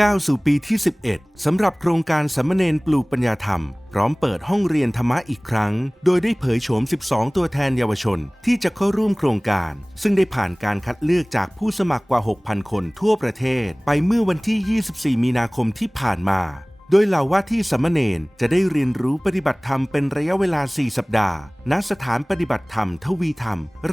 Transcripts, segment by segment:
ก้าวสู่ปีที่ 11 สำหรับโครงการสามเณรปลูกปัญญาธรรม พร้อมเปิดห้องเรียนธรรมะอีกครั้ง โดยได้เผยโฉม 12 ตัวแทนเยาวชน ที่จะเข้าร่วมโครงการ ซึ่งได้ผ่านการคัดเลือกจากผู้สมัครกว่า 6,000 คนทั่วประเทศ ไปเมื่อวันที่ 24 มีนาคมที่ผ่านมา โดยเหล่าว่าที่สามเณรจะได้เรียนรู้ปฏิบัติธรรมเป็นระยะเวลา 4 สัปดาห์ ณ สถานปฏิบัติธรรม ทวีธรรม ไ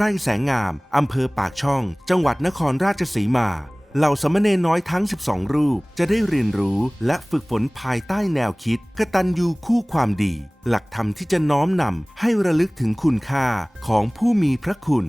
ร่แสงงามอำเภอปากช่อง จังหวัดนครราชสีมา เหล่าสามเณรน้อยทั้ง 12 รูปจะได้เรียนรู้และฝึกฝนภายใต้แนวคิดกตัญญูคู่ความดี หลักธรรมที่จะน้อมนำให้ระลึกถึงคุณค่าของผู้มีพระคุณ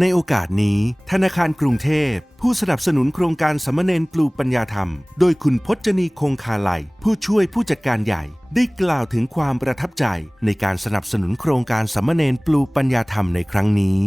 ในโอกาสนี้ ธนาคารกรุงเทพ ผู้สนับสนุนโครงการสามเณรปลูกปัญญาธรรม โดยคุณพจนีคงคาไลผู้ช่วยผู้จัดการใหญ่ ได้กล่าวถึงความประทับใจในการสนับสนุนโครงการสามเณรปลูกปัญญาธรรมในครั้งนี้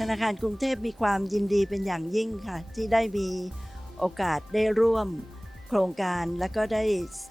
ธนาคารกรุงเทพมีความยินดีเป็นอย่างยิ่งค่ะ ที่ได้มีโอกาสได้ร่วมโครงการและก็ได้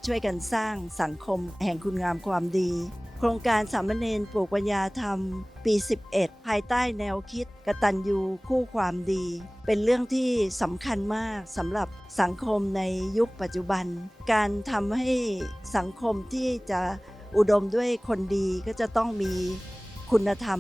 ช่วยกันสร้างสังคมแห่งคุณงามความดี โครงการสามเณรปลูกปัญญาธรรม ปี 11 ภายใต้แนวคิดกตัญญูคู่ความดี เป็นเรื่องที่สำคัญมากสำหรับสังคมในยุคปัจจุบัน การทำให้สังคมที่จะอุดมด้วยคนดีก็จะต้องมีคุณธรรม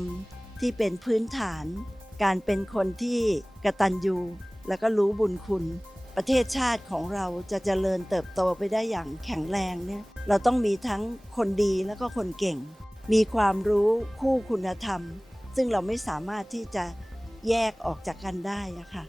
ที่เป็นพื้นฐาน การเป็นคนที่กระตันยูแล้วก็รู้บุญคุณ ประเทศชาติของเราจะเจริญเติบโตไปได้อย่างแข็งแรงเนี่ยเราต้องมีทั้งคนดีแล้วก็คนเก่ง มีความรู้คู่คุณธรรม ซึ่งเราไม่สามารถที่จะแยกออกจากกันได้ะค่ะ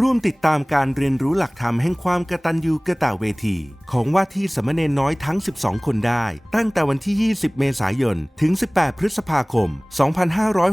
ร่วมติดตามการเรียนรู้หลักธรรมแห่งความกตัญญูกะตะเวที ของว่าที่สมณเณรน้อยทั้ง 12 คนได้ ตั้งแต่วันที่ 20 เมษายน ถึง 18 พฤษภาคม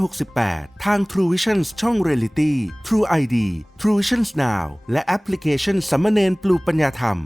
2568 ทาง True Visions ช่อง Reality True ID True Visions Now และแอปพลิเคชันสมณเณรปลูกปัญญาธรรม